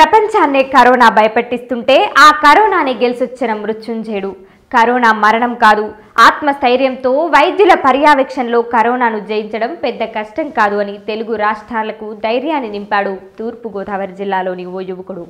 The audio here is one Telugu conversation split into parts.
ప్రపంచాన్నే కరోనా భయపెట్టిస్తుంటే ఆ కరోనాని గెలిచొచ్చిన మృత్యుంజయుడు. కరోనా మరణం కాదు ఆత్మస్థైర్యంతో వైద్యుల పర్యవేక్షణలో కరోనాను జయించడం పెద్ద కష్టం కాదు అని తెలుగు రాష్ట్రాలకు ధైర్యాన్ని నింపాడు తూర్పుగోదావరి జిల్లాలోని ఓ యువకుడు.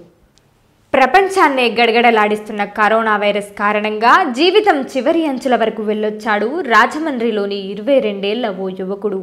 ప్రపంచాన్నే గడగడలాడిస్తున్న కరోనా వైరస్ కారణంగా జీవితం చివరి అంచుల వరకు వెళ్ళొచ్చాడు రాజమండ్రిలోని ఇరవై రెండేళ్ళ ఓ యువకుడు.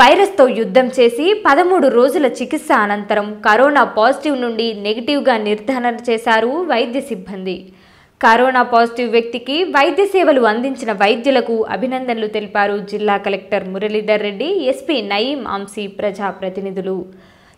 వైరస్తో యుద్ధం చేసి పదమూడు రోజుల చికిత్స అనంతరం కరోనా పాజిటివ్ నుండి నెగిటివ్గా నిర్ధారణ చేశారు వైద్య సిబ్బంది. కరోనా పాజిటివ్ వ్యక్తికి వైద్య సేవలు అందించిన వైద్యులకు అభినందనలు తెలిపారు జిల్లా కలెక్టర్ మురళీధర్ రెడ్డి ఎస్పీ నయీం ఆంసీ ప్రజాప్రతినిధులు.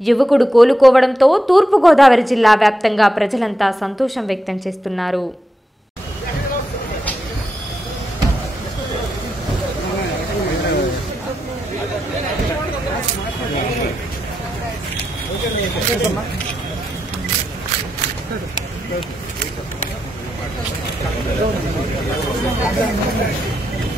యువకుడు కోలుకోవడంతో తూర్పుగోదావరి జిల్లా వ్యాప్తంగా ప్రజలంతా సంతోషం వ్యక్తం చేస్తున్నారు.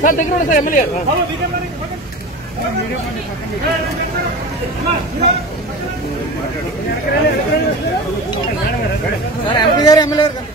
సార్ దగ్గర ఉండండి సార్ ఎమ్మెల్యే సార్ ఎంపీ గారు ఎమ్మెల్యే గారు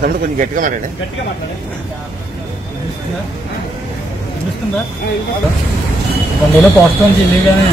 తమ్ముడు కొంచెం గట్టిగా మాట్లాడే. వందలో పాజిటివ్ అని తెలియగానే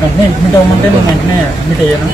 వెంటనే అడ్మిట్ అవ్వమంటే నేను వెంటనే అడ్మిట్ అయ్యాను.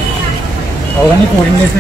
అవన్నీ ఫోర్టీన్ డేస్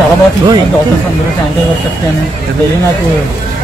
చాలా బాగా డాక్టర్స్ అందరూ శానిటైజర్ చెప్తాను. డైలీ నాకు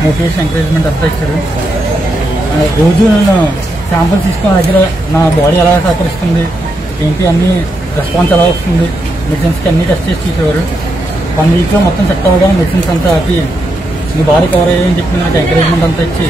మోటివేషన్ ఎంకరేజ్మెంట్ అంతా ఇచ్చారు. రోజు నేను శాంపుల్స్ తీసుకున్న దగ్గర నా బాడీ ఎలా సహకరిస్తుంది? ఏంటి అన్ని రెస్పాన్స్ ఎలా వస్తుంది? మెడిసిన్స్కి అన్ని టెస్ట్ చేసి చూసేవారు. వన్ వీక్లో మొత్తం సెట్ అవ్వగానే మెడిసిన్స్ అంతా ఆపి మీ బాడీ కవర్ అయ్యాయని చెప్పి నాకు ఎంకరేజ్మెంట్ అంతా ఇచ్చి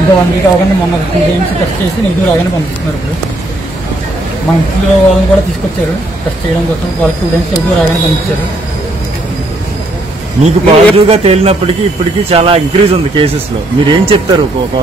ఇంకా వన్ వీక్ అవగానే మొన్న గేమ్స్ టెస్ట్ చేసి నెగిటివ్ రాగానే పంపిస్తున్నారు ఇప్పుడు. మా ఇంట్లో వాళ్ళని కూడా తీసుకొచ్చారు. టెస్ట్ చేయడం కోసం వాళ్ళకి టూ డేస్ నెగిటివ్ రాగానే పంపించారు. మీకు పాజిటివ్గా తేలినప్పటికీ ఇప్పటికీ చాలా ఇంక్రీజ్ ఉంది కేసెస్లో. మీరు ఏం చెప్తారు? ఒక- ఒక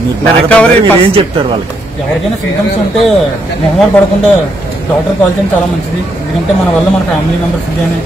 మీరు బాధపడ్డారు, మీరు ఏం చెప్తారు వాళ్ళకి? ఎవరికైనా సింటమ్స్ ఉంటే మొహమాట పడకుండా డాక్టర్ కాల్ చేయడం చాలా మంచిది. ఎందుకంటే మన వల్ల మన ఫ్యామిలీ మెంబర్స్ కానీ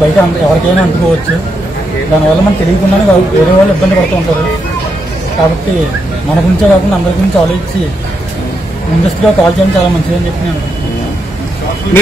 బయట ఎవరికైనా అంటుకోవచ్చు దానివల్ల మనకు తెలియకుండానే వాళ్ళు- వేరే వాళ్ళు ఇబ్బంది పడుతూ ఉంటారు. కాబట్టి మన గురించే కాకుండా అందరి గురించి ఆలోచించి ముందస్తుగా కాల్ చేయడం చాలా మంచిదని చెప్పి నేను అనుకుంటున్నాను.